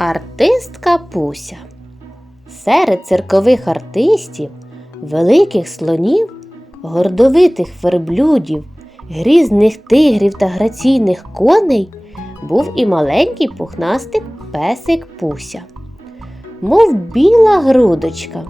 Артистка Пуся. Серед циркових артистів, великих слонів, гордовитих верблюдів, грізних тигрів та граційних коней був і маленький пухнастик песик Пуся. Мов біла грудочка,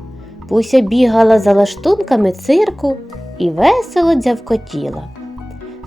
Пуся бігала за лаштунками цирку і весело дзявкотіла.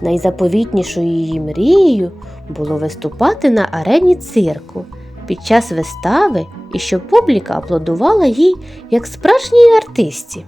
Найзаповітнішою її мрією було виступати на арені цирку під час вистави і щоб публіка аплодувала їй як справжній артисті.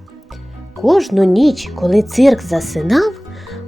Кожну ніч, коли цирк засинав,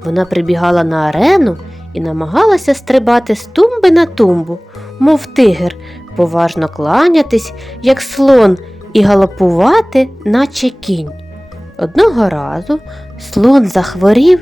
вона прибігала на арену і намагалася стрибати з тумби на тумбу, мов тигр, поважно кланятись, як слон, і галопувати, наче кінь. Одного разу слон захворів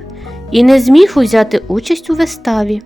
і не зміг узяти участь у виставі.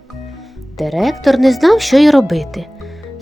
Директор не знав, що й робити.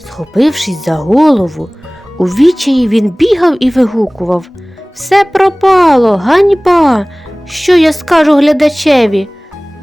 Схопившись за голову, у відчаї він бігав і вигукував Все пропало, ганьба! Що я скажу глядачеві?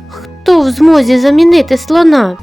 Хто в змозі замінити слона?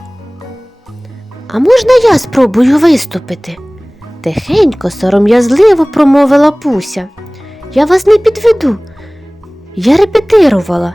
А можна я спробую виступити? Тихенько, сором'язливо промовила Пуся. Я вас не підведу. Я репетирувала.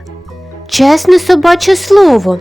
Чесне собаче слово.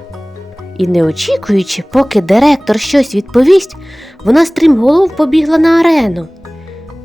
І не очікуючи, поки директор щось відповість, вона стрімголов побігла на арену.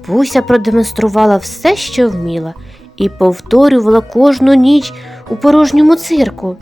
Пуся продемонструвала все, що вміла, і повторювала кожну ніч у порожньому цирку.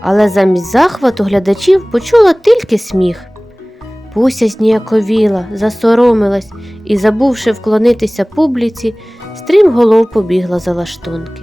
Але замість захвату глядачів почула тільки сміх. Пуся зніяковіла, засоромилась і, забувши вклонитися публіці, стрімголов побігла за лаштунки.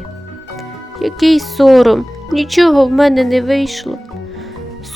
Який сором, нічого в мене не вийшло,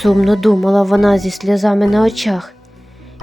сумно думала вона зі сльозами на очах.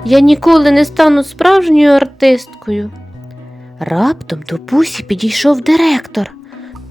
Я ніколи не стану справжньою артисткою. Раптом до Пусі підійшов директор,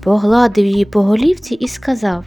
погладив її по голівці і сказав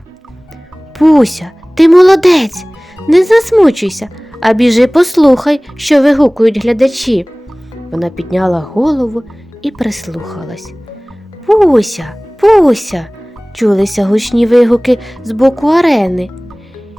Пуся, ти молодець, не засмучуйся, а біжи послухай, що вигукують глядачі. Вона підняла голову і прислухалась. Пуся, Пуся, чулися гучні вигуки з боку арени.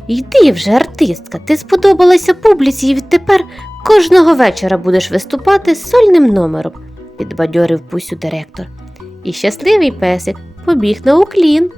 Йди вже, артистка, ти сподобалася публіці і відтепер кожного вечора будеш виступати з сольним номером, підбадьорив Пусю директор. І щасливий песик побіг на уклін.